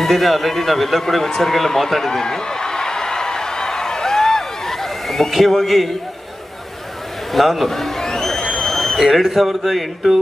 ಹಿಂದಿನ ಆಲ್ರೆಡಿ ನಾವೆಲ್ಲ ಕೂಡ ವಿಚಾರಗಳನ್ನ ಮಾತಾಡಿದ್ದೀನಿ ಮುಖ್ಯವಾಗಿ ನಾನು ಎರಡು ಸಾವಿರದ ಎಂಟು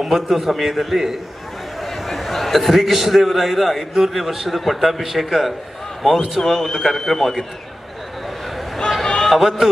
ಒಂಬತ್ತು ಸಮಯದಲ್ಲಿ ಶ್ರೀಕೃಷ್ಣದೇವರಾಯರ ಐದುನೂರನೇ ವರ್ಷದ ಪಟ್ಟಾಭಿಷೇಕ ಮಹೋತ್ಸವ ಒಂದು ಕಾರ್ಯಕ್ರಮ ಆಗಿತ್ತು. ಅವತ್ತು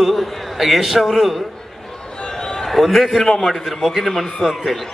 ಯಶ್ ಅವರು ಒಂದೇ ಸಿನಿಮಾ ಮಾಡಿದ್ರು ಮೊಗಿನ ಮನಸ್ಸು ಅಂತೇಳಿ.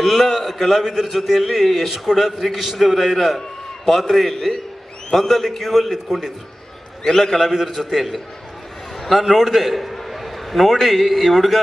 ಎಲ್ಲ ಕಲಾವಿದರ ಜೊತೆಯಲ್ಲಿ ಯಶ್ ಕೂಡ ಶ್ರೀಕೃಷ್ಣದೇವರಾಯರ ಪಾತ್ರೆಯಲ್ಲಿ ಬಂದಲ್ಲಿ ಕ್ಯೂ ಅಲ್ಲಿ ನಿಂತ್ಕೊಂಡಿದ್ರು, ಎಲ್ಲ ಕಲಾವಿದರ ಜೊತೆಯಲ್ಲಿ. ನಾನು ನೋಡಿದೆ, ನೋಡಿ ಈ ಹುಡುಗ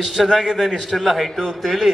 ಇಷ್ಟು ಚೆನ್ನಾಗಿದ್ದಾನೆ, ಇಷ್ಟೆಲ್ಲ ಹೈಟು ಅಂತೇಳಿ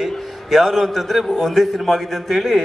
ಯಾರು ಅಂತಂದ್ರೆ ಒಂದೇ ಸಿನಿಮಾ ಆಗಿದೆ ಅಂತೇಳಿ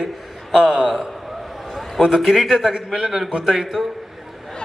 ಒಂದು ಕಿರೀಟ ತೆಗೆದ ಮೇಲೆ ನನಗೆ ಗೊತ್ತಾಯಿತು.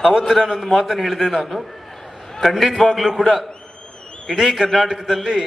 ಅವತ್ತು ನಾನೊಂದು ಮಾತನ್ನು ಹೇಳಿದೆ ನಾನು. ಖಂಡಿತವಾಗ್ಲೂ ಕೂಡ ಇಡೀ ಕರ್ನಾಟಕದಲ್ಲಿ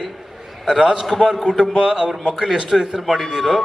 ರಾಜ್ಕುಮಾರ್ ಕುಟುಂಬ ಅವ್ರ ಮಕ್ಕಳು ಎಷ್ಟು ಹೆಸರು ಮಾಡಿದ್ದೀರೋ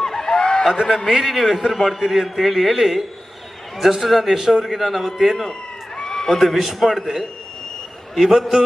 ಅದನ್ನ ಮೀರಿ ನೀವು ಹೆಸರು ಮಾಡ್ತೀರಿ ಅಂತ ಹೇಳಿ ಹೇಳಿ ಜಸ್ಟ್ ನಾನು ಎಷ್ಟೋರಿಗೆ ನಾನು ಅವತ್ತೇನು ಒಂದು ವಿಶ್ ಮಾಡಿದೆ. ಇವತ್ತು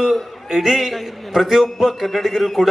ಇಡೀ ಪ್ರತಿಯೊಬ್ಬ ಕನ್ನಡಿಗರು ಕೂಡ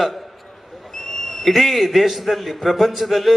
ಇಡೀ ದೇಶದಲ್ಲಿ, ಪ್ರಪಂಚದಲ್ಲಿ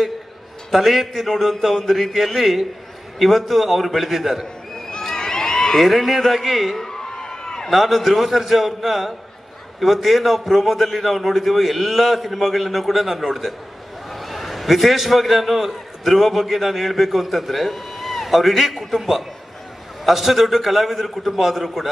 ತಲೆ ಎತ್ತಿ ನೋಡುವಂತ ಒಂದು ರೀತಿಯಲ್ಲಿ ಇವತ್ತು ಅವರು ಬೆಳೆದಿದ್ದಾರೆ. ಎರಡನೇದಾಗಿ ನಾನು ಧ್ರುವ ಸರ್ಜಾ ಅವ್ರನ್ನ ಇವತ್ತೇನು ನಾವು ಪ್ರೋಮೋದಲ್ಲಿ ನಾವು ನೋಡಿದ್ದೀವೋ ಎಲ್ಲ ಸಿನಿಮಾಗಳನ್ನ ಕೂಡ ನಾನು ನೋಡಿದೆ. ವಿಶೇಷವಾಗಿ ನಾನು ಧ್ರುವ ಬಗ್ಗೆ ನಾನು ಹೇಳಬೇಕು ಅಂತಂದ್ರೆ, ಅವ್ರ ಇಡೀ ಕುಟುಂಬ, ಅಷ್ಟು ದೊಡ್ಡ ಕಲಾವಿದರ ಕುಟುಂಬ ಆದರೂ ಕೂಡ,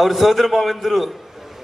ಅವ್ರ ಸೋದರ ಮಾವೆಂದರು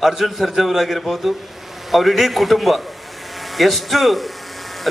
ಅರ್ಜುನ್ ಸರ್ಜಾ ಅವರಾಗಿರ್ಬೋದು, ಅವ್ರ ಇಡೀ ಕುಟುಂಬ ಎಷ್ಟು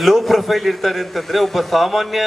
ಲೋ ಪ್ರೊಫೈಲ್ ಇರ್ತಾರೆ ಅಂತಂದ್ರೆ, ಒಬ್ಬ ಸಾಮಾನ್ಯ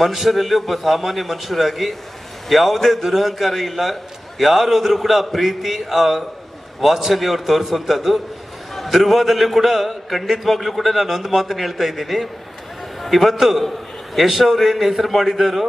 ಮನುಷ್ಯರಲ್ಲಿ ಒಬ್ಬ ಸಾಮಾನ್ಯ ಮನುಷ್ಯರಾಗಿ ಯಾವುದೇ ದುರಹಂಕಾರ ಇಲ್ಲ, ಯಾರಾದ್ರೂ ಕೂಡ ಆ ಪ್ರೀತಿ, ಆ ವಾತ್ಸಲ್ಯ ಅವ್ರು ತೋರಿಸುವಂಥದ್ದು ಧ್ರುವದಲ್ಲಿ ಕೂಡ, ಖಂಡಿತವಾಗ್ಲೂ ಕೂಡ ನಾನು ಒಂದು ಮಾತನ್ನು ಹೇಳ್ತಾ ಇದ್ದೀನಿ. ಇವತ್ತು ಯಶ್ ಅವ್ರು ಏನು ಹೆಸರು ಮಾಡಿದಾರೋ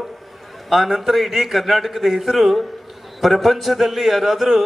ಆ ನಂತರ ಇಡೀ ಕರ್ನಾಟಕದ ಹೆಸರು ಪ್ರಪಂಚದಲ್ಲಿ ಯಾರಾದರೂ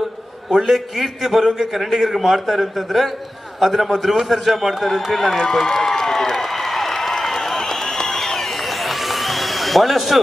ಒಳ್ಳೆ ಕೀರ್ತಿ ಬರೋಂಗೆ ಕನ್ನಡಿಗರಿಗೆ ಮಾಡ್ತಾರೆ ಅಂತಂದ್ರೆ, ಅದು ನಮ್ಮ ಧ್ರುವ ಸರ್ಜಾ ಮಾಡ್ತಾರೆ ಅಂತೇಳಿ ನಾನು ಹೇಳ್ಬೋದು ಬಹಳಷ್ಟು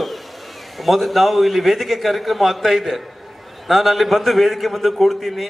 ಮೊದಲು ನಾವು ಇಲ್ಲಿ ವೇದಿಕೆ ಕಾರ್ಯಕ್ರಮ ಆಗ್ತಾ ಇದೆ. ನಾನು ಅಲ್ಲಿ ಬಂದು ವೇದಿಕೆ ಮುಂದೆ ಕೂಡ್ತೀನಿ.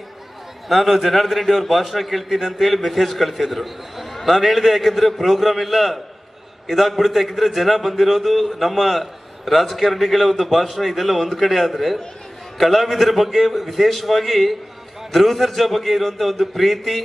ನಾನು ಜನಾರ್ದನ್ ರೆಡ್ಡಿ ಅವ್ರ ಭಾಷಣ ಕೇಳ್ತೀನಿ ಅಂತ ಹೇಳಿ ಮೆಸೇಜ್ ಕಳಿಸಿದ್ರು. ನಾನು ಹೇಳಿದೆ, ಯಾಕೆಂದ್ರೆ ಪ್ರೋಗ್ರಾಮ್ ಎಲ್ಲ ಇದಾಗ್ಬಿಡುತ್ತೆ. ಯಾಕೆಂದ್ರೆ ಜನ ಬಂದಿರೋದು ನಮ್ಮ ರಾಜಕಾರಣಿಗಳ ಒಂದು ಭಾಷಣ, ಇದೆಲ್ಲ ಒಂದು ಕಡೆ ಆದ್ರೆ ಕಲಾವಿದರ ಬಗ್ಗೆ ವಿಶೇಷವಾಗಿ ಧ್ರುವ ಸರ್ಜಾ ಬಗ್ಗೆ ಇರುವಂತ ಒಂದು ಪ್ರೀತಿ,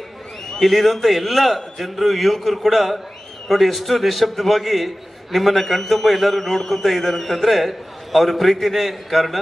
ಇಲ್ಲಿರುವಂತ ಎಲ್ಲ ಜನರು, ಯುವಕರು ಕೂಡ ನೋಡಿ ಎಷ್ಟು ನಿಶಬ್ದವಾಗಿ ನಿಮ್ಮನ್ನ ಕಣ್ತುಂಬ ಎಲ್ಲರೂ ನೋಡ್ಕೊಂತ ಇದ್ದಾರೆ ಅಂತಂದ್ರೆ ಅವ್ರ ಪ್ರೀತಿನೇ ಕಾರಣ.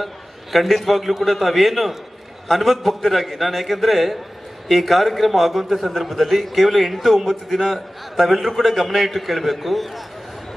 ಖಂಡಿತವಾಗ್ಲೂ ಕೂಡ ತಾವೇನು ಹನುಮತ್ ಭಕ್ತರಾಗಿ. ನಾನು ಯಾಕೆಂದ್ರೆ ಈ ಕಾರ್ಯಕ್ರಮ ಆಗುವಂತ ಸಂದರ್ಭದಲ್ಲಿ ಕೇವಲ ಎಂಟು ಒಂಬತ್ತು ದಿನ ತಾವೆಲ್ಲರೂ ಕೂಡ ಗಮನ ಇಟ್ಟು ಕೇಳಬೇಕು.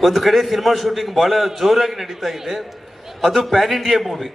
ಒಂದು ಕಡೆ ಸಿನಿಮಾ ಶೂಟಿಂಗ್ ಬಹಳ ಜೋರಾಗಿ ನಡೀತಾ ಇದೆ. ಅದು ಪ್ಯಾನ್ ಇಂಡಿಯಾ ಮೂವಿ.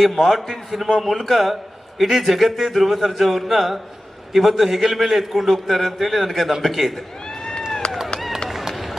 ಈ ಮಾರ್ಟಿನ್ ಸಿನಿಮಾ ಮೂಲಕ ಇಡೀ ಜಗತ್ತೇ ಧ್ರುವ ಅವ್ರನ್ನ ಇವತ್ತು ಹೆಗಲ ಮೇಲೆ ಎತ್ಕೊಂಡು ಹೋಗ್ತಾರೆ ಅಂತೇಳಿ ನನಗೆ ನಂಬಿಕೆ ಇದೆ.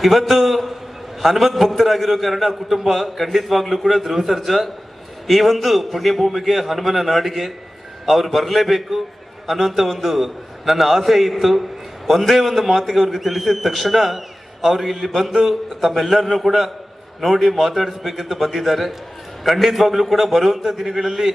ಇವತ್ತು ಹನುಮಂತ್ ಭಕ್ತರಾಗಿರೋ ಕಾರಣ ಕುಟುಂಬ ಖಂಡಿತವಾಗ್ಲೂ ಕೂಡ ಧ್ರುವ ಸರ್ಜಾ ಈ ಒಂದು ಪುಣ್ಯಭೂಮಿಗೆ, ಹನುಮನ ನಾಡಿಗೆ ಅವ್ರು ಬರಲೇಬೇಕು ಅನ್ನುವಂಥ ಒಂದು ನನ್ನ ಆಸೆ ಇತ್ತು. ಒಂದೇ ಒಂದು ಮಾತಿಗೆ ಅವ್ರಿಗೆ ತಿಳಿಸಿದ ತಕ್ಷಣ ಅವರು ಇಲ್ಲಿ ಬಂದು ತಮ್ಮೆಲ್ಲರನ್ನೂ ಕೂಡ ನೋಡಿ ಮಾತಾಡಿಸ್ಬೇಕಂತ ಬಂದಿದ್ದಾರೆ. ಖಂಡಿತವಾಗ್ಲೂ ಕೂಡ ಬರುವಂತ ದಿನಗಳಲ್ಲಿ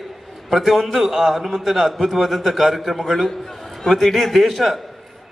ಪ್ರತಿಯೊಂದು ಆ ಹನುಮಂತನ ಅದ್ಭುತವಾದಂಥ ಕಾರ್ಯಕ್ರಮಗಳು, ಇವತ್ತು ಇಡೀ ದೇಶ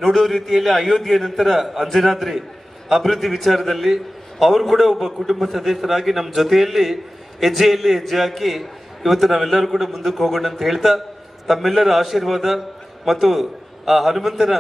ನೋಡೋ ರೀತಿಯಲ್ಲಿ ಅಯೋಧ್ಯೆ ನಂತರ ಅಂಜನಾದ್ರಿ ಅಭಿವೃದ್ಧಿ ವಿಚಾರದಲ್ಲಿ ಅವರು ಕೂಡ ಒಬ್ಬ ಕುಟುಂಬ ಸದಸ್ಯರಾಗಿ ನಮ್ಮ ಜೊತೆಯಲ್ಲಿ ಹೆಜ್ಜೆಯಲ್ಲಿ ಹೆಜ್ಜೆ ಹಾಕಿ ಇವತ್ತು ನಾವೆಲ್ಲರೂ ಕೂಡ ಮುಂದಕ್ಕೆ ಹೋಗೋಣ ಅಂತ ಹೇಳ್ತಾ ತಮ್ಮೆಲ್ಲರ ಆಶೀರ್ವಾದ ಮತ್ತು ಆ ಹನುಮಂತನ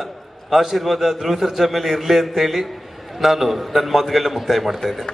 ಆಶೀರ್ವಾದ ಧ್ರುವ ಸರ್ಜಾ ಮೇಲೆ ಇರಲಿ ಅಂತ ಹೇಳಿ ನಾನು ನನ್ನ ಮಾತುಗಳನ್ನ ಮುಕ್ತಾಯ ಮಾಡ್ತಾ ಇದ್ದೇನೆ.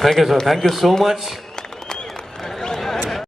Thank you sir thank you so much